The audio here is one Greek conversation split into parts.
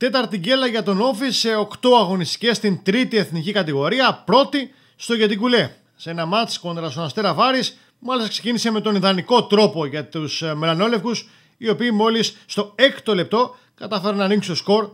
Τέταρτη γκέλα για τον Όφη σε 8 αγωνιστικές στην τρίτη εθνική κατηγορία, πρώτη στο Γεντικουλέ. Σε ένα μάτς κόντρα στον Αστέρα Βάρης, μάλιστα ξεκίνησε με τον ιδανικό τρόπο για τους ε, μελανόλευκους, οι οποίοι μόλις στο έκτο λεπτό κατάφεραν να ανοίξουν το σκορ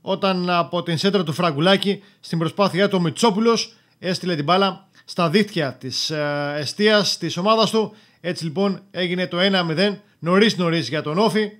όταν από την σέντρα του Φραγκουλάκη στην προσπάθειά του ο Μιτσόπουλος έστειλε την μπάλα στα δίχτυα της ε, εστίας της ομάδας του. Έτσι λοιπόν έγινε το 1-0 νωρίς νωρίς για τον Όφη.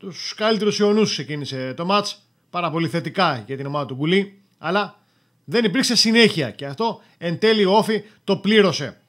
Με τους καλύτερους ιονούς ξεκίνησε το μάτς. Πάρα πολύ θετικά για την ομάδα του Γκουλή. Αλλά δεν υπήρξε συνέχεια και αυτό εν τέλει ο Όφη το πλήρωσε.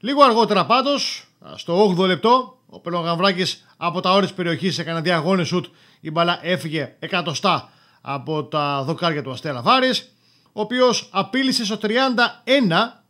Λίγο αργότερα πάντως, στο 8ο λεπτό, ο Πελογαμβράκης από τα όρια της περιοχής έκανε διαγώνη σουτ. Η μπαλά έφυγε εκατοστά από τα δοκάρια του Αστέρα Βάρης, ο οποίος απείλησε στο 31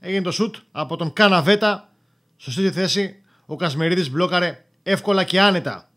έγινε το σουτ από τον Καναβέτα. Σωστή θέση ο Κασμερίδης μπλόκαρε εύκολα και άνετα.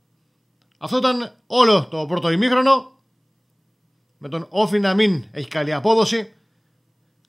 Αυτό ήταν όλο το πρώτο ημίχρονο. Με τον Όφη να μην έχει καλή απόδοση.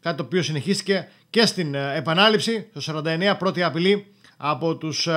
Κάτι το οποίο συνεχίστηκε και στην ε, επανάληψη. Στο 49 πρώτη απειλή από τους ε,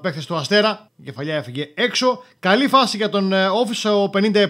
παίχτες του Αστέρα. Η κεφαλιά έφυγε έξω. Καλή φάση για τον ε, Όφη στο 57.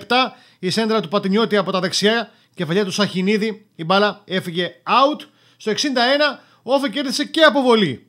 Η σέντρα του Πατινιώτη από τα δεξιά. Η κεφαλιά του Σαχινίδη. Η μπάλα έφυγε out. Στο 61 ο Όφη κέρδισε και αποβολή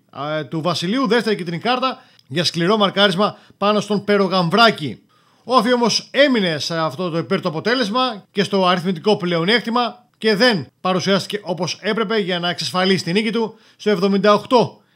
του Βασιλείου. Δεύτερη και την κάρτα για σκληρό μαρκάρισμα πάνω στον Περογαμβράκη. Ο Όφη όμως έμεινε σε αυτό το υπέρ το αποτέλεσμα και στο αριθμητικό πλεονέκτημα και δεν παρουσιάστηκε όπως έπρεπε για να εξασφαλίσει την νίκη του. Στο 78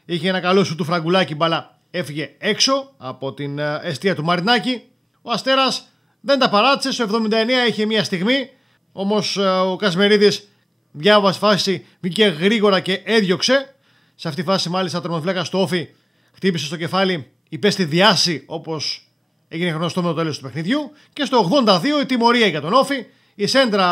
είχε ένα καλό σου του φραγκουλάκι μπαλά. Έφυγε έξω από την ε, αιστεία του Μαρινάκη. Ο Αστέρας δεν τα παράτησε. Στο 79 είχε μια στιγμή. Όμως ε, ο Κασμερίδης διάβασε φάση, βγήκε γρήγορα και έδιωξε. Σε αυτή τη φάση, μάλιστα, ο στο όφι χτύπησε στο κεφάλι, υπέστη διάση όπως έγινε γνωστό με το τέλος του παιχνιδιού. Και στο 82 η τιμωρία για τον όφι, η σέντρα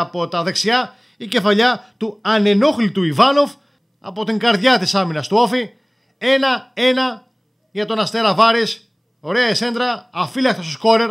από τα δεξιά, η κεφαλιά του ανενόχλητου Ιβάνοφ από την καρδιά της άμυνας του όφι. 1-1 για τον Αστέρα Βάρης. Ωραία η σέντρα, αφύλακτος σκόρερ,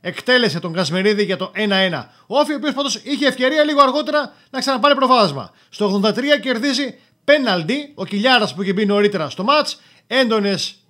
εκτέλεσε τον Κασμερίδη για το 1-1. Ο Όφη, ο οποίος πάντως είχε ευκαιρία λίγο αργότερα να ξαναπάρει προβάδισμα. Στο 83 κερδίζει πέναλτι ο Κιλιάρας που είχε μπει νωρίτερα στο ματ. Έντονες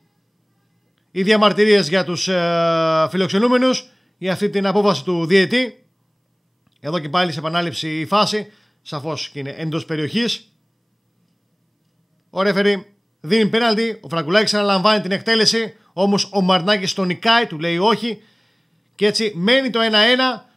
οι διαμαρτυρίες για τους ε, φιλοξενούμενους για αυτή την απόφαση του διαιτή. Εδώ και πάλι σε επανάληψη η φάση. Σαφώς και είναι εντός περιοχής. Ο Ρέφερη δίνει πέναλτι. Ο Φραγκουλάκης αναλαμβάνει την εκτέλεση. Όμως ο Μαρνάκης τον νικάει, του λέει όχι. Και έτσι μένει το 1-1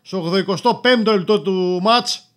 στο 85ο λεπτό του μάτς.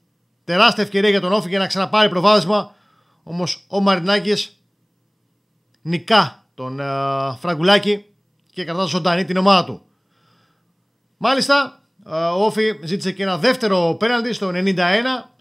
Τεράστια ευκαιρία για τον Όφη για να ξαναπάρει προβάδισμα. Όμως ο Μαρινάκης νικά τον uh, Φραγκουλάκη και κρατά ζωντανή την ομάδα του. Μάλιστα, uh, ο Όφη ζήτησε και ένα δεύτερο πέναλτι στο 91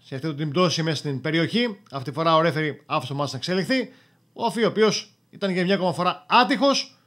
σε αυτή την πτώση μέσα στην περιοχή. Αυτή τη φορά ο Ρέφερη άφησε το μάτς να εξελιχθεί. Ο Όφη ο οποίος ήταν για μια ακόμα φορά άτυχος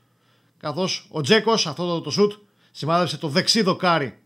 καθώς ο Τζέκος αυτό το, το σουτ σημάδεψε το δεξί δοκάρι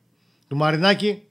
του Μαρινάκη.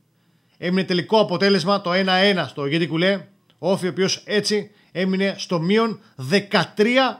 Έμεινε τελικό αποτέλεσμα το 1-1 στο Γέντι Κουλέ. Ο Όφη ο οποίος έτσι έμεινε στο μείον 13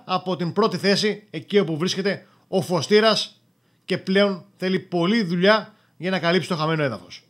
από την πρώτη θέση εκεί όπου βρίσκεται ο Φωστήρας και πλέον θέλει πολλή δουλειά για να καλύψει το χαμένο έδαφος.